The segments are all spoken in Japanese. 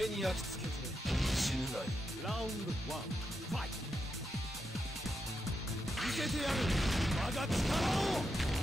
目に焼き付けて。死ぬがいい。ラウンドワンファイト見せてやる。我が力を。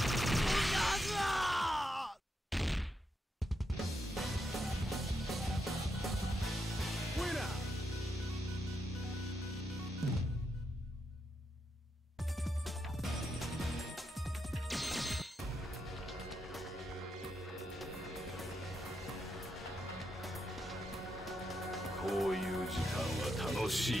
間は楽しい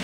ん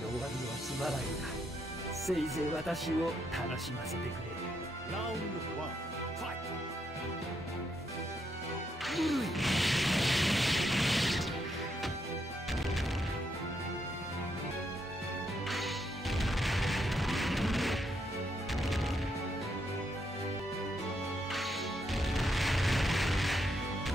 の終わりはつまないがせいぜい私を楽しませてくれ。ラウンド1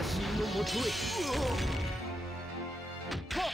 魂のもとへ。は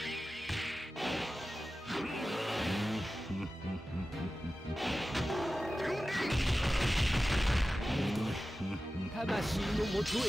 魂のもとへ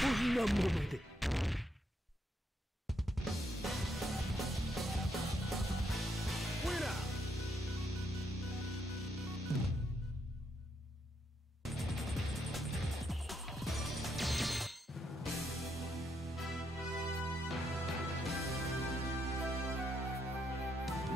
こんなもので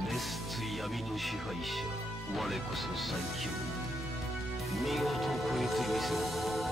メスツ闇の支配者我こそ最強。見事超えてみせる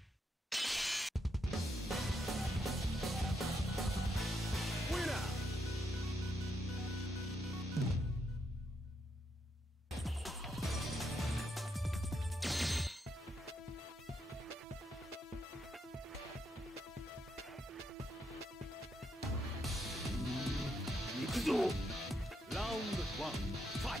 Round one, fight.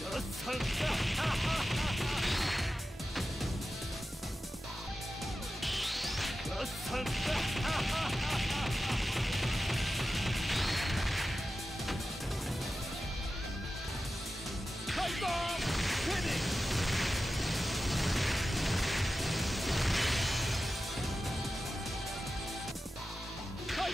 よ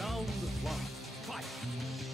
Round one, fight.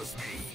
trust me.